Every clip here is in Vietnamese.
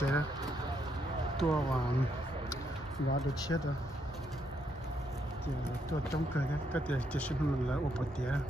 chế tua hoàng và được chết đó thì tua trong cái đấy cái tiền chỉ xin mình là ô bát tiền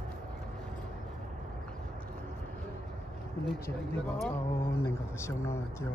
lúc chế đi vào tàu nên có thể xem nó là chưa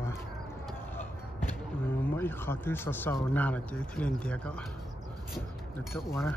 mỗi khó thứ sau sau nào là chế thì lên tiền cả được tốt quá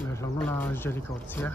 rồi xong nó là giờ đi cầu xe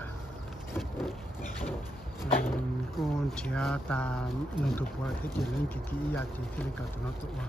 con chia ta nông tụ qua thế kỷ lên kỷ cái giá trị thì cả tụi nó tụ à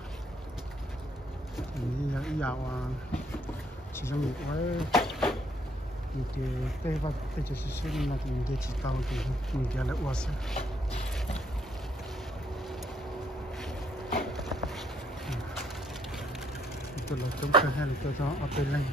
như là ý à chỉ trong một cái thì cái tây bắc tây chỉ sử dụng là cái chỉ tao thì mình cái là quá sao tôi là chống cái hay là tôi cho ở bên này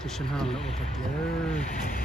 tôi xin hàng là ở bạc kia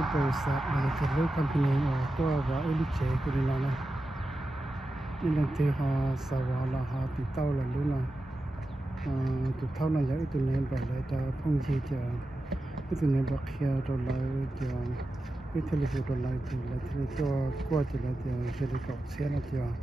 lúc đầu sa là cái lối company ở tôi và ở lúc chế của nó này nên là thế họ sa vào là họ bị tao là luôn là tụi thao này giờ tụi này bảo lại ta phong gì cho tụi này bảo kia rồi lại cho cái telephone rồi lại thì là thì cho qua thì là thì sẽ đi cọc xe là cho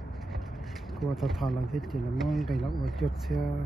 qua ta thà là thế chỉ là mong cái là ở chốt xe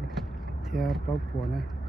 theo bao bùa này.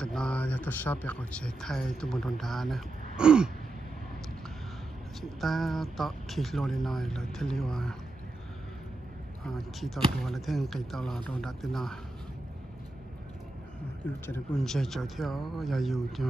Đợt nào giờ tôi sắp được chế thay tôi muốn đồn đá này chúng ta tạo khi lô lên này là thế liệu à khi tao đùa là thế cái tao là đồn đá từ nào? Chỉ được quân chơi chơi theo giờ dù cho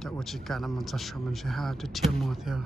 cho ở chỉ cả năm mình sẽ mình sẽ ha cho thêm mua theo.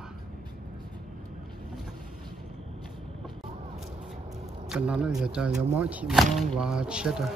Cho nó là giờ giống mỗi chỉ mua và chết rồi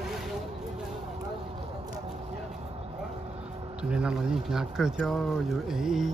cho nên là những nhà cơ theo dù ấy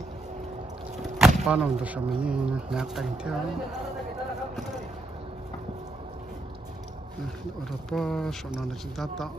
bao năm được sao những nhà cảnh theo. Ở đó bao số nó là chúng ta tạo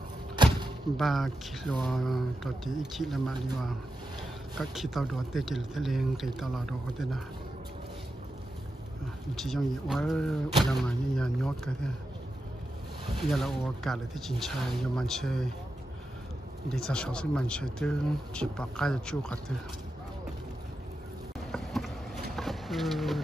ba kilo đầu tiên ít chỉ là mà đi vào các khi tàu đồ tê chỉ là thế liền, cái tàu là đồ có thế nào chỉ trong những quá là mà như nhà nhót cái thế. Giờ là ô cả là thế chính trai nhiều mình chơi đi ra số sinh mình chơi từ chỉ bắt cái chú cả từ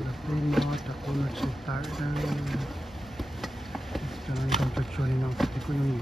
là khi nó đã có nó chỉ tại đây cho nên còn tôi chơi nó thì cũng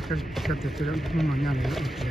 tụ ra cái cái tiệc tôi nhà này nó ok.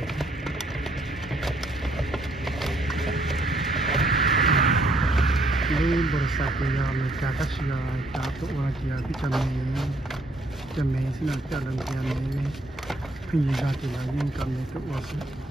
Nếu bữa sáng thì cả các sự cả tụ ra thì cái chân này chân này xin là chân lần kia này phi ra thì là những cái này tụ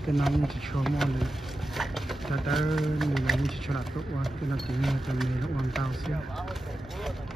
cái nào chỉ cho mua này ta ta mình là những chuyện là tốt quá cái là tiếng là tầm là hoàn tao ta nữa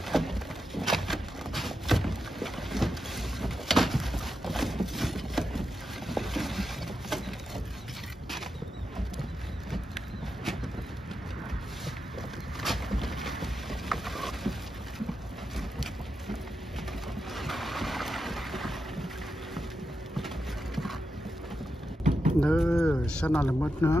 sau này là mất nó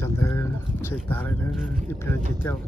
chẳng thể chạy ta lại nữa ít phải chạy theo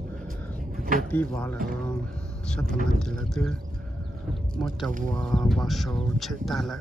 cái pi vào là sau tầm này thì là thứ mất chầu vào vào số chạy ta lại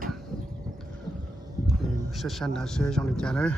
sẽ sang là sẽ trong lịch đấy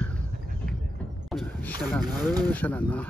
sẽ là nó sẽ là nó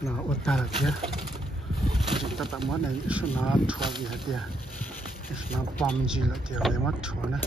nó ở ta là thế chúng ta tạm mất này sẽ nó thua gì hết đi nó bom gì là thì lấy mất thua nữa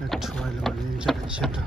nó thua là mình chắc là chết rồi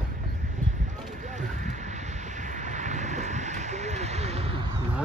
nó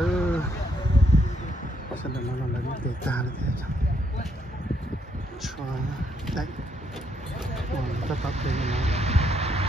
sẽ là nó là những cái ta là thế nó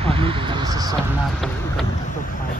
ở những cái là sẽ sao na cái là tốt phải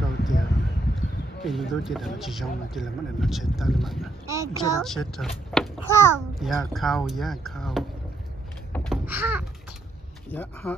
đầu tiên cái những đôi chỉ là chỉ trong là chỉ là mất nó chết ta mà. Chết là chết rồi. Cow. yeah cow yeah cow Hot. yeah ha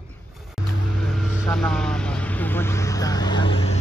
sana là cũng có chỉ ta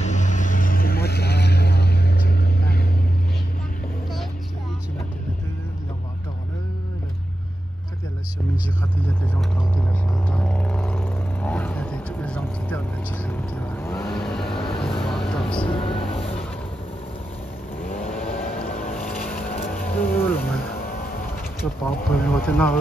cho bảo bơi rồi thế nào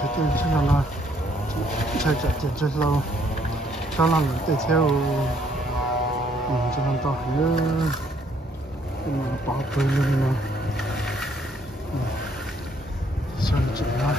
cho tiền thế nào là chạy chạy chạy chạy lâu cho làm để theo ừ cho làm to nhớ cái mà bảo bơi luôn mà xong chuyện đó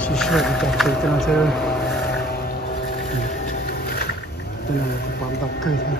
chỉ sợ cái chạy chạy thế nào theo thế nào cũng bảo đọc cây thế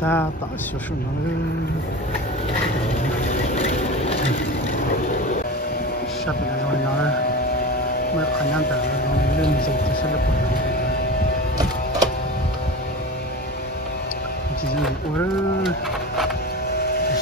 ta tạo sự sự nó sắp là rồi nó mới khả năng là nó lên dịch thì sẽ được của nó chỉ là ủa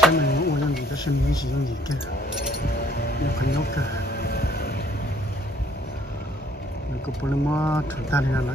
sân này ủa yang gì đó sân này chỉ dùng gì kia nó khẩn nhóc cả nó có bố mà thủ ta này là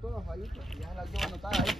todas fallitas, ya las dos anotadas ahí.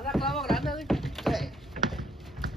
Una clavo grande, güey. Sí.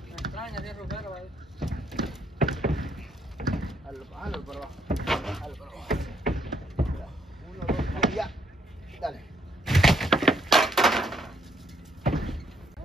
Me extraña de rugero, güey. Halo, halo para abajo. Halo para abajo. Uno, dos, tres, ya. Dale.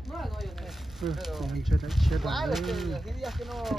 No, no, yo no. Pero, vale, que, así días que no...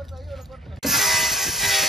con giấy rồi là con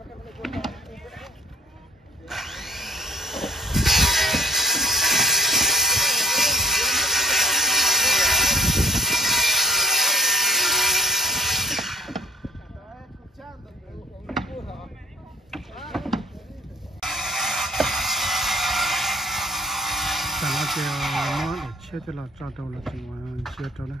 จะหลอดจอดเราจิงว่าเชียร์จอนะ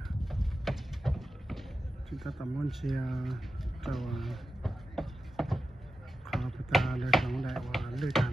จิงตาตำมันเชียร์จอว่าขาปตาเลยสองได้ว่าเลื่อยการ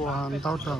của tàu trở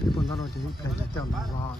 thì phần tàu chỉ để chỉ chậm vào.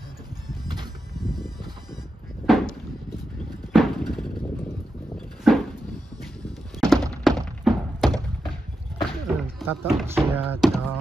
Ừ, Thôi. ta tập chia cho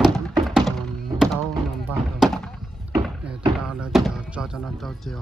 tàu nằm vào để ta là cho cho nó cho chiều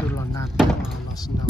từ lò nạt tiếp vào lò sinh đầu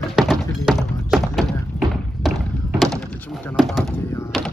thì cái điều chỉ là để chúng cho nó vào thì à,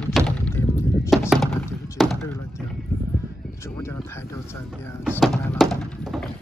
主我讲台球在边上来了，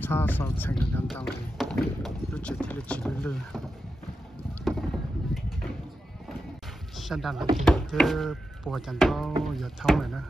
叉烧成个两张嘞，都接天的几六六。现在来听的播讲到有汤了呢，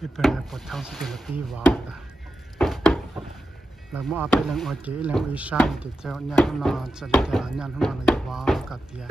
一般来播汤是给了比娃的，那么阿边人我姐人为啥的叫伢他那这里的啦，伢他那来娃个的，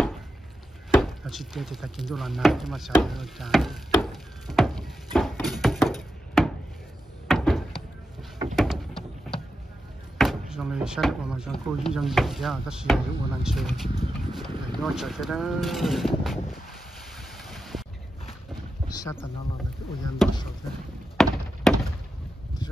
那去爹就在京都了呢，这么小的讲。Trong này sai được mà trong cô gì trong gì ra ta sử dụng một lần chơi nó chạy cái đó sát tận nó là cái ô yan đó sao thế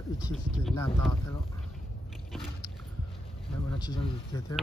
ít khi cái nan đó thế đó nếu mà chỉ trong gì thế theo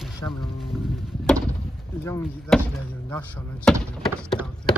thì sao mình trong gì đó sẽ dùng nó sao nó chỉ dùng cái đó thế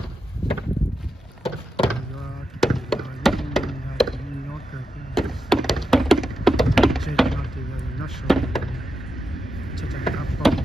rồi thì rồi những những nó cái chơi nó thì rồi nó sao chỉ cho nó phong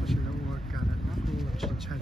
có sự nó qua cả là nó cũng chính xác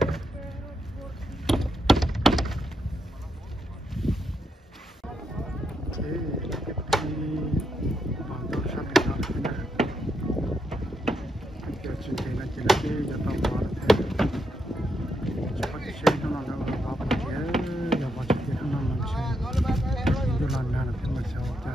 thế thì bằng đó sao mình làm thế nào giờ chuyện này là chuyện kia giờ tao bỏ là thế chỉ có cái xe nó là nó bỏ bỏ chế giờ bỏ chế nó là mình sẽ đưa lần nào là cái mình sẽ cho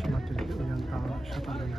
Sama tidak yang tahu siapa lagi.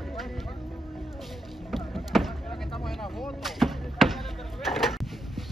Estamos en la foto.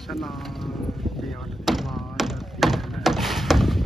Sana dia ada tiba ada tiba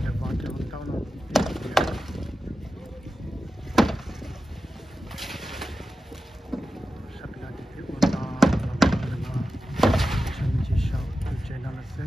dia baca untuk nak dia Sabila di tiba untuk lama janji show tu channel se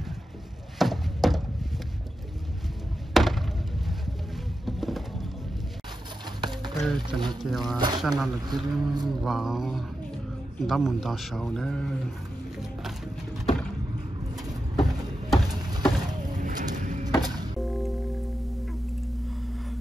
Eh, jangan sana là cái vào wow, mùn muntah sầu đấy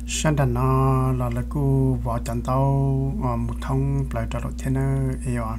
sáng đàn nó là là cô vợ chồng tao một thông lại cho thiên nó ấy à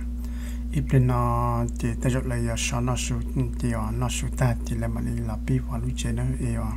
ít bên nó thì ta rất là sao nó số thì à nó số ta thì là mà là bi vào lúc chơi nữa ấy à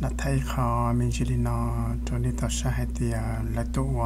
là thấy khó mình chỉ đi nó cho nên tao sẽ hay thì là tụ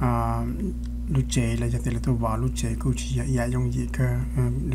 lu lúc là giờ là tụ vào lu chơi cô chỉ ya dùng gì cơ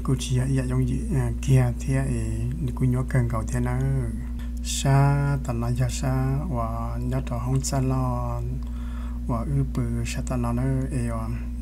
cô chỉ ya dùng gì kia thế ấy cô nhớ cần cầu thế nó sa tận là giờ sa và nhớ trò hông sa lo và ư bự sa tận là nó ê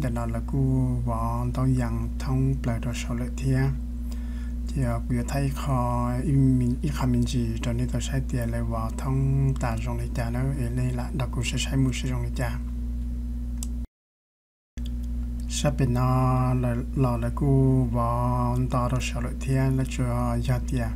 để nó là cu và tao yang thông bờ trò sau lợi thế, thì bây thấy khó im mình ít khám mình gì cho nên tôi sai tiền lại vào thông tà trong lấy cha nó ê là đặc cụ sẽ sai mua sẽ trong lấy cha sẽ bị nó là lò là cú bỏ tao đó sợ lợi thiên là cho gia tiền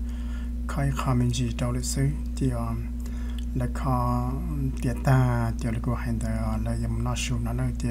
khai khó mình gì đâu lịch sử thì ờ, là khó tiền ta thì là cú hành tờ, là dùng nó sưu nó nó thì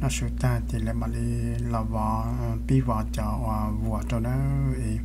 nó sưu ta thì là mà đi là bỏ pi bỏ cho ờ, vua cho nó ấy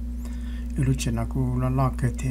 lúc chuyện nó cú nó lo cơ thế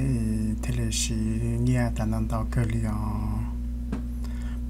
thế là gì nghe ta nằm tao cơ liền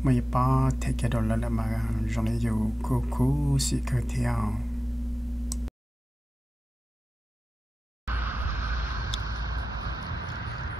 mày yếp ba thế cái đó là mà rồi này dù cô cô sĩ cơ theo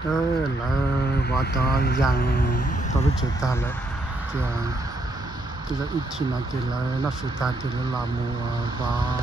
đó là và đó rằng tôi biết chuyện ta là thì thì là ít khi nào cái là nó phụ ta thì là làm mùa và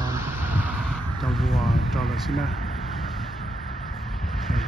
trong mùa cho là xin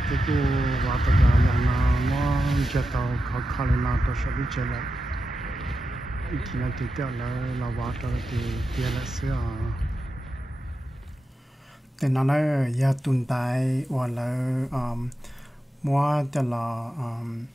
cái cái và tất cả là nó nó chết tàu khó khăn là nó tôi sẽ biết chuyện là ít là nào thì tiếc là là vợ ta thì tiếc là xưa thì nó nói ya tồn tại hoặc là um, mua cho là um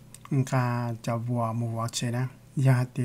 cả cho vua mua chơi nè ya thì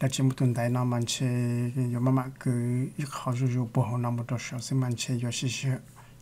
là chỉ một tuần tại nó mình chơi yo mà mà cứ ít khó rồi rồi bỏ nó một đồ sao xin mình chơi yo xí xí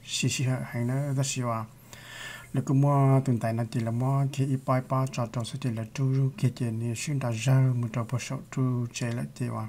xí xí hay nữa đó xí wa là cứ mua tuần tại nó chỉ là mua khi ít bài ba cho cho sẽ là chú chú kia chỉ này xuyên đã ra một trò bỏ sao chú chế là chế wa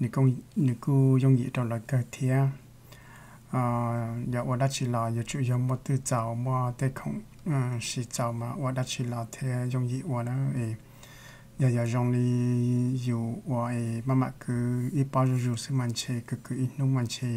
nếu công nếu cứ dùng gì trong là cơ thiệt à ờ, giờ ở đó chỉ là giờ chủ yếu một từ chào ờ, mà để không ừ chỉ chào mà ở đó chỉ là thế dùng gì ở nó ấy giờ giờ dùng đi dù ở ấy mà mà cứ ít bao giờ dù sự mình chế cứ cứ ít nông mình chế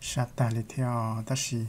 sát ta đi theo đó là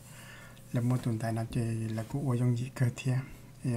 là một tuần tại nó chơi là cũng ở dùng gì cơ thể ấy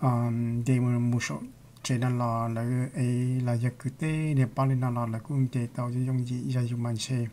um để một một số chế đó lò là ấy là giờ cứ thế để bao nhiêu lò là cũng chơi tao dùng gì giờ dùng mình chơi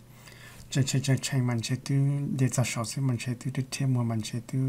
chế chế chế chế mình chơi tu để ra số sẽ mình chơi tu để thêm một mình chơi tu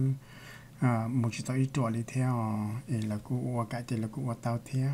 à một chút ít tuổi đi theo ờ, ấy là cũng ở cái thì là cũng ở tao theo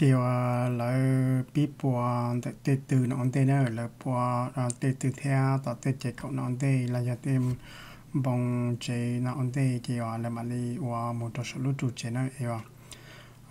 thì là bị bùa tê từ nó tê nữa là bùa từ từ theo theo ต่อ tê chạy cậu nó tê là giờ tìm bông chế nó tê thì là mà đi qua một số lúc trụ chế nó ấy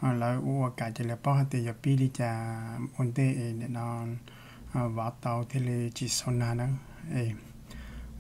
là qua cả thì là bao thì giờ bị đi cha ổn tê để nó vả tàu thì là chỉ số na nữa ấy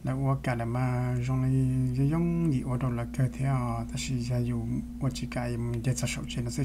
là qua cả là mà trong này giống gì ở đâu là cơ theo ta chỉ ra dùng qua chỉ cái mình để cho số chế nó sẽ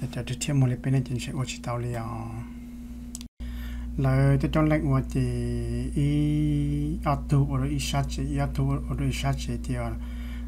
chế để cho tiếp một lần bên trên sẽ ở chỉ tàu liền là tôi trong lệnh qua thì ý auto ở đây sát chế auto ở đây sát chế thì ờ,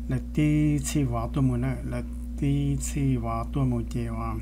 là tí chi vào tôi muốn là tí chi vào tôi muốn chế à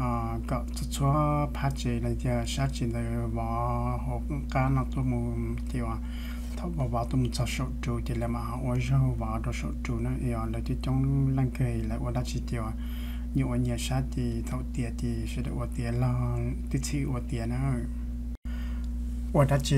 à có cho phát chế là giờ sát chế là vào học cái nào tôi muốn chế à thọ vào vào tôi muốn cho số chủ thì là mà ở sau vào đó số chủ nó là tôi trong lệnh cái là ở đó chỉ tiêu như ở nhà sát thì thâu tiền thì sẽ được ở tiền là tích chữ tiền nữa ở đó chỉ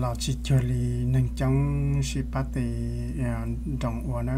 là chỉ cho lì, nâng trong sĩ bát thì đồng à, ở nó.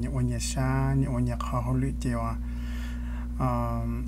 Như ở nhà sát như ở nhà khó hỗ luyện tiêu à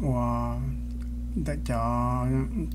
và để cho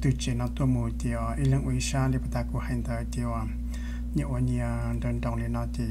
từ trên nó tôi mua tiêu ý lần uy sa để bắt đầu hành thời tiêu nhiều anh nhà đơn đồng lên nó thì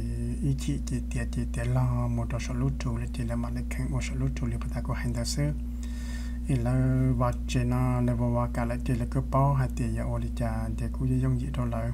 ý chí thì tiệt thì tiệt lo một trong số lúc chủ thì là mà lại khen một số lút chủ thì bắt đầu hành thời xưa ý là vật trên nó là vô vào cả lại thì là cứ bỏ hai tiền ya ổn cha cứ cũng dùng gì đó là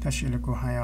ta chỉ là cũng hay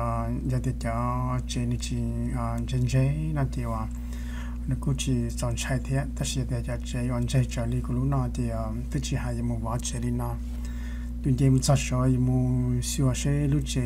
giờ thì cho trên chỉ trên giấy nó thì ว่า nó cũng chỉ chọn sai thế ta chỉ để cho chơi on chơi trở đi cũng lúc nào thì tự chỉ hay một vài chơi đi tuần tụi mình sao số mu siêu sẽ lúc chế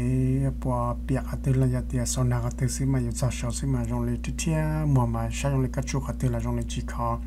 bỏ bịa từ là giờ thì sau nào từ xí mà cho số xí mà trong lịch trước kia mà mà sao trong lịch các chỗ từ là trong lịch chỉ có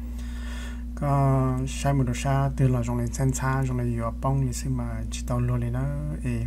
có sai một đồ sa từ là trong lịch chân xa trong lịch vừa bông như xí mà chỉ tàu luôn này nó ê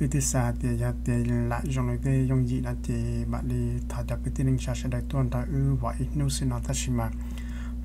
ư thì xa thì giờ thì lại trong lịch thì dùng gì là thì bạn đi thả được cái tin cha sẽ đại tuần ta ư vậy nếu xin nó ta xí mà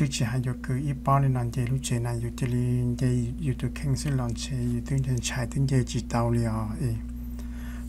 tôi chỉ hay yêu cứ ít bao lên làm chơi lúc chơi này yêu chơi li chơi yêu tôi khen sẽ làm chơi yêu tôi chơi chạy tôi chơi chỉ tàu liền ấy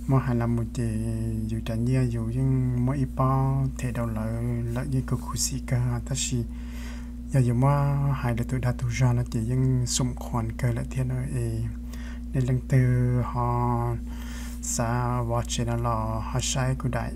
mà hay là một chơi yêu chẳng nhớ yêu nhưng mỗi ít bao thế đâu là là như cái khu sĩ cả ta chỉ giờ dù mà hai là tôi đã tu ra nó chỉ nhưng sủng quanh cơ là thế nữa nên lần từ họ sa watch nó là họ sai của đại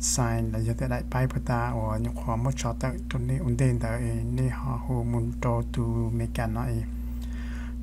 sai là giờ tới đại bài bata ở những khoa một cho tới tuần này ổn định tới nên họ hồ muốn cho tu mấy cái này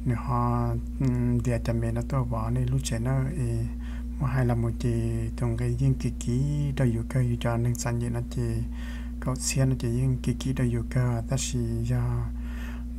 nên họ để cho mình nó tôi bỏ nên lúc chơi nó mà hay là một chị trong cái những kỳ ký đâu อยู่ cơ yêu cho nên sản gì nó chị có xe nó chỉ những kỳ ký đâu อยู่ cơ ta chỉ giờ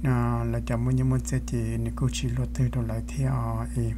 à là cho muốn những muốn sẽ chỉ nếu cô chỉ luật từ đầu lại theo ấy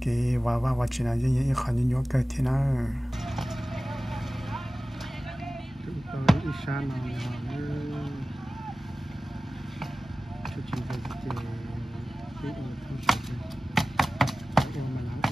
cái và và và chuyện này những những khoản những những cái thế nào xa nào nào cho chúng tôi chỉ cái ở thông số cái ở mà nó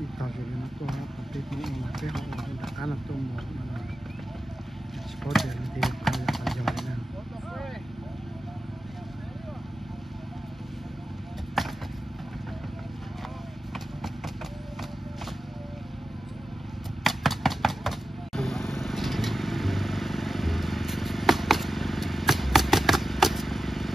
ít tao rồi nó to có cái cũng là cái họ đã cá tôm mà có thể là đi coi là phải giỏi nào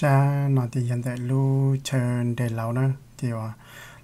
xa nó thì hiện tại lu chơi để lâu nữa thì ờ, à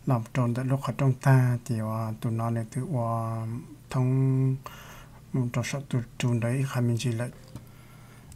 lọc tròn tại lúc ở trong ta thì à tụi nó này tự à thông một trò sợ tụi chúng đấy khai mình chỉ lại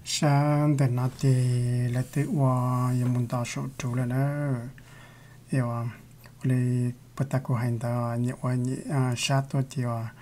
xa để nó thì lại tự à yếm muốn ta sợ chủ lại nữa thì à lấy bắt ta cô hành ta nhiều quá nhiều à xa tôi thì à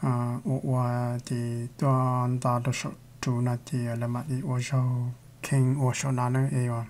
à ủa thì tôi ta được sợ chủ nó thì là mặt đi ô sâu king o sho na na e wa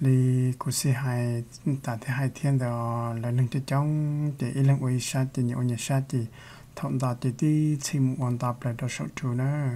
li ku si hai, ta te hai thiên đó là nâng chỉ trong chỉ ít lần uy sát, chỉ nhiều nhiều sát, chỉ thậm ta chỉ đi chỉ một quan tập lại đó sốt chủ nữa.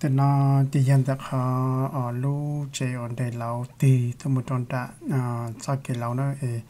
Thế nó thì hiện tại họ ở lu chế ở đây lâu thì tôi một trong đã à, sau cái lâu nữa, thì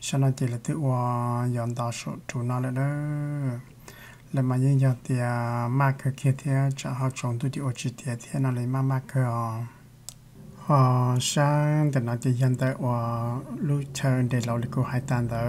sau này chỉ là tự hòa dọn tạo sốt chủ nó lại là mà những giờ thì mà cái kia thì cho họ trồng tụi ở chỉ thì thì nó lấy mà mà cái họ sang thì nó chỉ hiện tới ở lúc chơi để lâu thì cô hai tan đó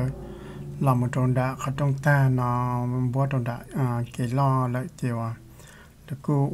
là một trong đã họ trong ta nó bố trong đã cái lo lại chiều à được cô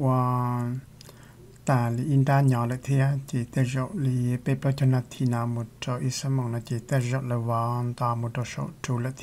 ta li in đa nhỏ lại thì chỉ tới rộng li paper cho nó thì nào một chỗ ít sớm mong nó chỉ tới rộng là vào ta một chỗ số chủ lại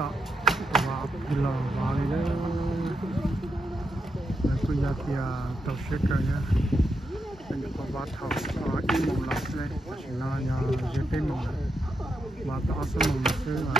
tạo vào cái lò vào đi đấy rồi tôi ra thì tàu xe cơ nhá mình có vào thầu ở im mong lọc đây chỉ là nhà dưới bên mong và tao sẽ mong là sẽ là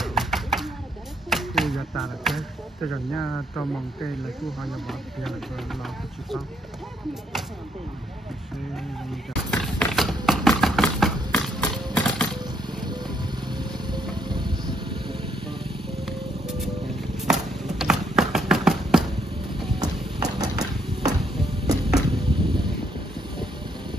cô ra ta là thế thế rồi nha tao mong cây là cô họ nhà vào thì là tôi lò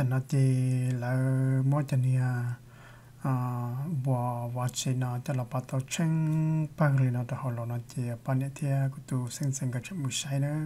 chân nó thì là mỗi chân thì à bỏ vào trên nó cho là bắt đầu chân bằng lên nó đó họ nó chỉ bao nhiêu thì cứ tu sinh sinh cái chuyện mũi sai nữa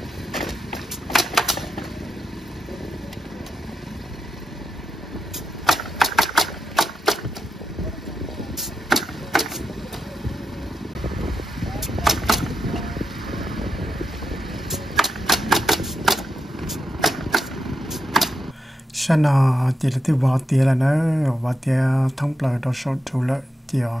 xa nà chỉ là từ vỏ tiền là nó, vỏ tiền thông bờ đồ số chủ lợi, chỉ ở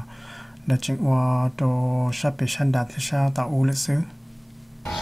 là chuyện qua đồ sắp bị săn đạt thì sao, tạo u lịch sử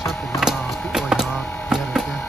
sắp bị nó bị qua nó tiền rồi kia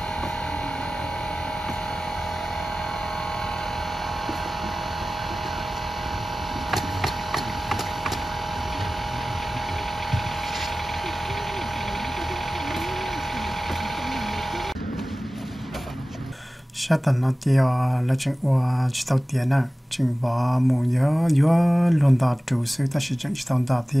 sát tận nó tiêu là chừng qua chỉ tàu tiền nè chừng bỏ mù nhớ nhớ luôn đó chủ sư ta sử dụng chỉ tàu đó thì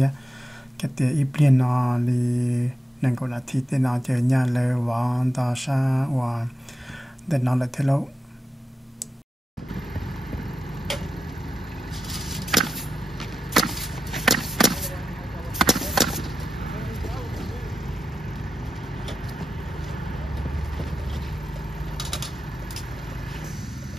cái tiền ít tiền nó thì nên gọi là thì tiền nó chơi nhà lệ vàng đó sa và để nó lại thế lâu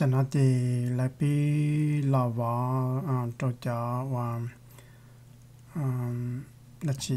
cho nó thì lại bị lò vỏ trâu chó và là chỉ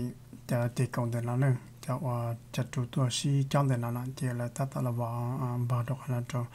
cho thì cộng đến nó nữa cho và chặt chủ tua si trong đến nó là thì là tắt là vỏ bảo độc là cho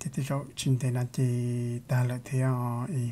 thì thì cho chính thế là thì ta lại thấy à ý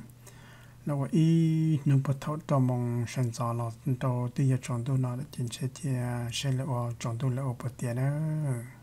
nó ý nông bật thấu cho mong sản ra là cho tuy nhiên chọn tu nào chính sẽ thì sẽ là chọn tu là ở bậc tiền nữa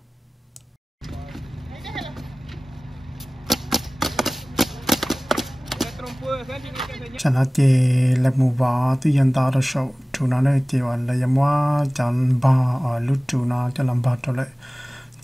chẳng hạn thì là một vợ tự nhiên ta đó sầu chủ nó này thì là yếm hoa chẳng ba ở lúc chủ nó cho làm ba trở lại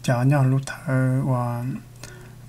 chả nhau lúc thở và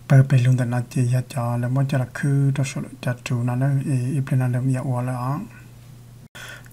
bờ bề luôn tận thì ya cho là mỗi cho là cứ đó số chặt chủ nó nó ít bên nào ya hoa là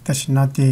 แต่ฉันน่าจะ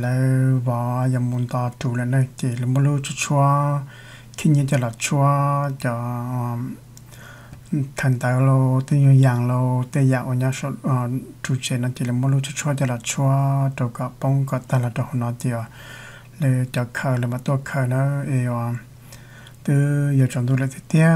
แล้วว่ายังมุนตาถูแล้วเนี่ยจะแล้วไม่รู้จะชัวขี้เนี่ยจะละชัวจะ thành tài lo tự nhiên vàng lo tự dạng ở nhà số chủ chế nó chỉ là một lô cho cho cho là cho đồ cả bông cả ta là đồ nó chỉ à để cho khờ là mà tôi khờ nó ấy từ giờ chọn tôi là thế tia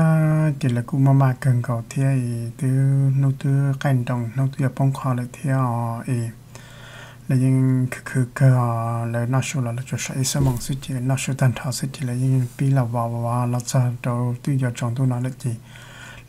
chỉ là cũng mà mà cần cầu thế ấy từ nô từ cạnh đồng nô từ bông khó ờ, là thế ấy là những cứ cứ cơ ờ, là nó số là cho sai sớm mong suy chỉ nó số tan thảo suy chỉ là những pi là vào vào là sao đầu từ giờ chọn tôi nói là gì?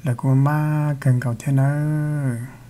แล้วก็มากเกินเก่าเท่านั้น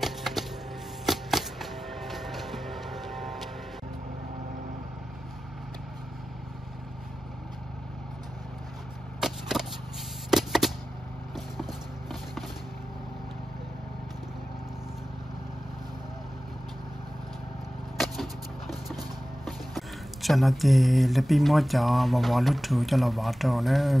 cho nó thì là bị mua cho và vào lúc chủ cho là vào trâu nữa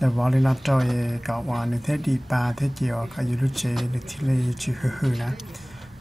là vào lên nó trò cậu hòa nên thế đi ba thế chiều cả dù lúc chế để thì lấy chữ hư hư nè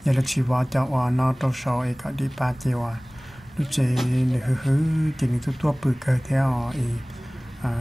giờ là chỉ vào cho hòa nó trâu sò ấy cả đi ba chiều à lúc chế để hư hư chỉ nên tôi tua bự cơ theo ấy à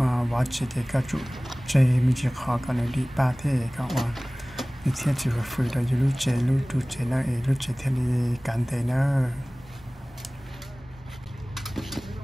à vào chế thì cả chủ chế mình chỉ khó cả nên đi ba thế cậu hòa thì thế chỉ phải phơi đó dù lúc chế lúc chủ chế nó ấy lúc chế thế thì cảm thấy nó Thank you.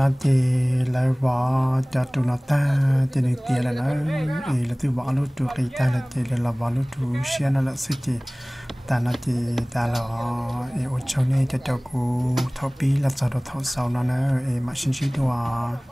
လာတီလာဘာတာတူနာတာတင်နေတီလာနာအေလတူဘာလို့တူခိတာလာတီလာဘာလို့တူရှီနာလာစစ်တီတာနာတီတာလာအေအိုချုံနေတတကိုထောက်ပြီးလာစားတော့ထောက်ဆောင်နာနာအေမရှင်ရှိတော့